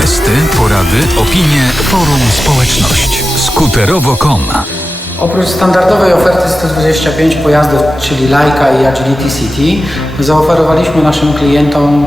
Testy, porady, opinie, forum, społeczność. Skuterowo.com Oprócz standardowej oferty 125 pojazdów, czyli Laika i Agility City, zaoferowaliśmy naszym klientom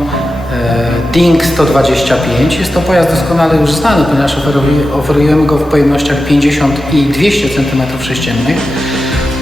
e, Ding 125. Jest to pojazd doskonale już znany, ponieważ oferuj- oferujemy go w pojemnościach 50 i 200 cm3.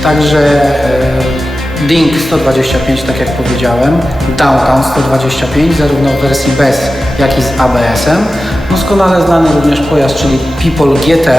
Także e, Ding 125, tak jak powiedziałem, Downtown 125, zarówno w wersji bez, jak i z ABS-em. Doskonale znany również pojazd, czyli People GT,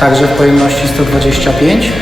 także w pojemności 125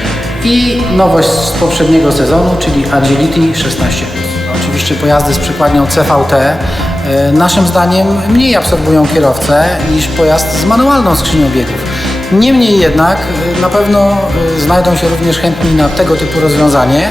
i nowość z poprzedniego sezonu, czyli Agility 16. Oczywiście pojazdy z przykładnią CVT e, naszym zdaniem mniej absorbują kierowcę niż pojazd z manualną skrzynią biegów. Niemniej jednak e, na pewno e, znajdą się również chętni na tego typu rozwiązanie.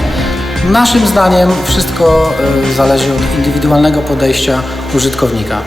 Naszym zdaniem wszystko e, zależy od indywidualnego podejścia użytkownika.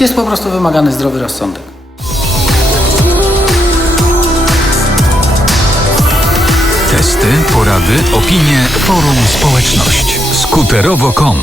Jest po prostu wymagany zdrowy rozsądek. Testy, porady, opinie, forum, społeczność. Skuterowo.com